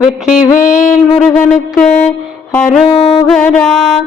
வெற்றிவேல் முருகனுக்கு அரோகரா.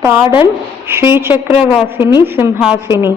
பாடல் ஸ்ரீ சக்கரவாசினி சிம்ஹாசினி.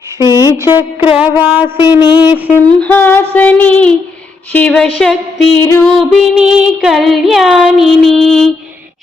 ஸ்ரீ சக்கரவாசினி சிம்ஹாசினி. சிவசக்தி ரூபிணி கல்யாணினி.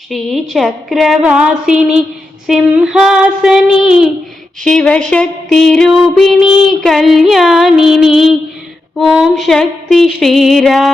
ஸ்ரீ சக்கரவாசினி சிம்ஹாசினி. சிவசக்தி ரூபிணி கல்யாணினி. ஓம் சக்தி ஸ்ரீராஜராஜேஸ்வரி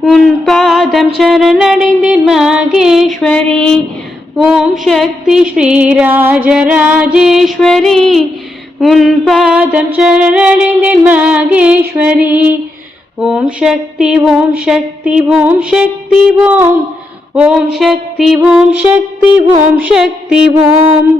உன் பாதம் சரணடைந்தேன் மகேஸ்வரி. ஓம் சக்தி ஸ்ரீராஜராஜேஸ்வரி உன் பாதம் சரணடைந்தேன் மகேஸ்வரி. ஓம் சக்தி ஓம் சக்தி ஓம் சக்தி ஓம். ஓம் சக்தி ஓம் சக்தி ஓம் சக்தி ஓம்.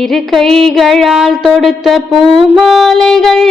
இரு கைகளால் தொடுத்த பூமாலைகள்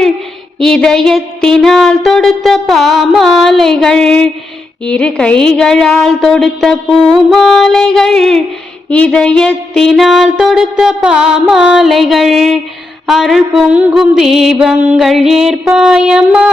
இதயத்தினால் தொடுத்த பாமாலைகள். இரு கைகளால் தொடுத்த பூமாலைகள் இதயத்தினால் தொடுத்த பாமாலைகள். அருள் பொங்கும் தீபங்கள் ஏற்பாயம்மா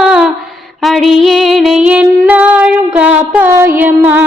அடியேனை என்னாலும் காப்பாயம்மா.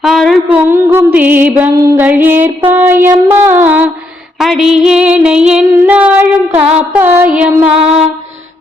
அருள் பொங்கும் தீபங்கள் ஏற்பாயம்மா அடியேனை என்னாலும் காப்பாயமா?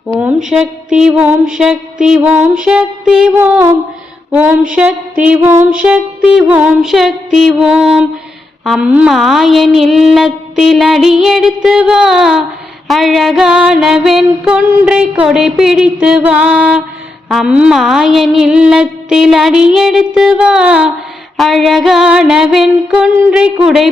ஓம் சக்தி ஓம் சக்தி ஓம் சக்தி ஓம். ஓம் சக்தி ஓம் சக்தி ஓம் சக்தி ஓம். அம்மா என் இல்லத்தில் அடியெடுத்து வா. அழகான வெண்கொன்றை கொடை பிடித்து வா. அம்மா என் இல்லத்தில் அடியெடுத்து வா. அழகான வெண்கொன்றை குடை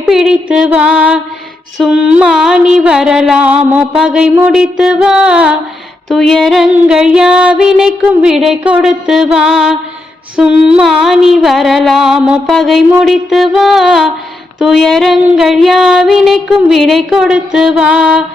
பிடித்து வா. சும்மா நீ வரலாமோ? பகை முடித்து வா. துயரங்கள் யாவினைக்கும் விடை கொடுத்து வா. சும்மா நீ வரலாமோ? பகை முடித்து வா. துயரங்கள் யாவினைக்கும் விடை கொடுத்து வா.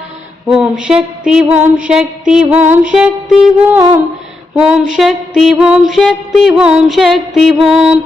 ஓம் சக்தி ஓம் சக்தி ஓம் சக்தி ஓம். ஓம் சக்தி ஓம் சக்தி ஓம் சக்தி ஓம்.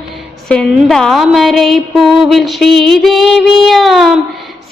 செந்தாமரை பூவில் ஸ்ரீதேவியாம்.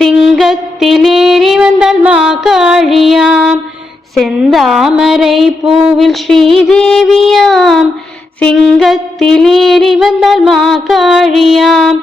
சிங்கத்திலேறி வந்தால் மா காழியாம். செந்தாமரை பூவில் ஸ்ரீதேவியாம். சிங்கத்திலேறி வந்தால் மா காழியாம்.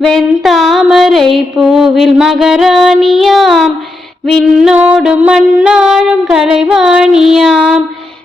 வெண்தாமரை பூவில் மகராணியாம். விண்ணோடும் மண்ணாழும் கலைவாணியாம்.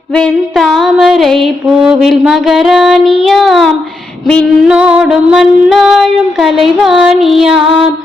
வெண்தாமரை பூவில் மகராணியாம். விண்ணோடும் மண்ணாழும் கலைவாணியாம்.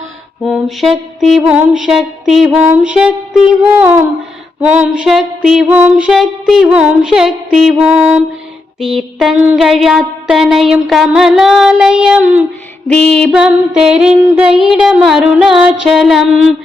ஓம் சக்தி ஓம் சக்தி ஓம் சக்தி ஓம். ஓம் சக்தி ஓம் சக்தி ஓம் சக்தி ஓம். தீர்த்தங்கள் அத்தனையும் கமலாலயம். தீபம் தெரிந்த இடம் அருணாச்சலம்.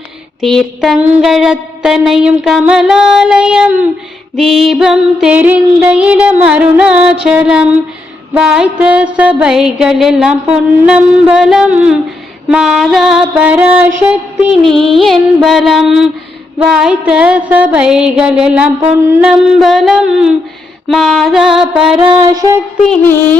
தீர்த்தங்கள் அத்தனையும் கமலாலயம். தீபம் தெரிந்த இடம் அருணாச்சலம். வாய்த்த சபைகள் எல்லாம் பொன்னம்பலம். மாதா பராசக்தி நீ என்பலம் வாய்த்த சபைகள் எல்லாம் பொன்னம்பலம் மாதா பராசக்தி நீ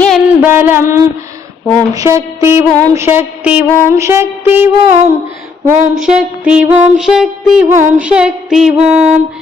என்பலம் ஓம் சக்தி ஓம் சக்தி ஓம் சக்தி ஓம். ஓம் சக்தி ஓம் சக்தி ஓம் சக்தி ஓம்.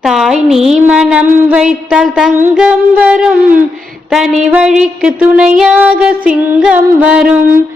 தாய் நீ மனம் வைத்தால் தங்கம் வரும். தனி வழிக்கு துணையாக சிங்கம் வரும்.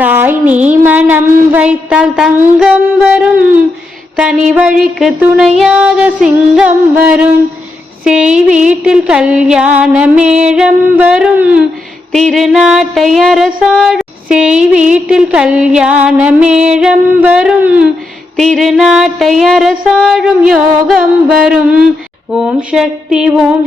தாய் நீ மனம் வைத்தால் தங்கம் வரும். தனி வழிக்கு துணையாக சிங்கம் வரும். செய் வீட்டில் கல்யாண மேழம் வரும். திருநாட்டை அரசாடும். செய் வீட்டில் கல்யாண மேழம் வரும். திருநாட்டை அரசாடும் யோகம் வரும். ஓம் சக்தி ஓம்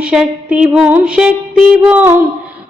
சக்தி ஓம் சக்தி ஓம்